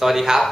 สวัสดีครับ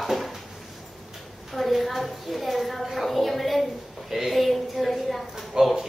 สวัสดีครับ ชื่อแดนครับ วันนี้จะมาเล่นเพลงเธอที่รักครับโอเค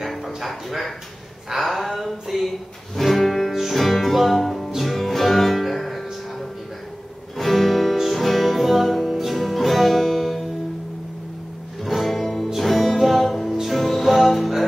หนังฟังชัดดีมากสามสี่ชัวชัวนะช้าลงดีมากชัวชัวชัวชัวอ่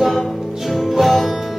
主啊，主啊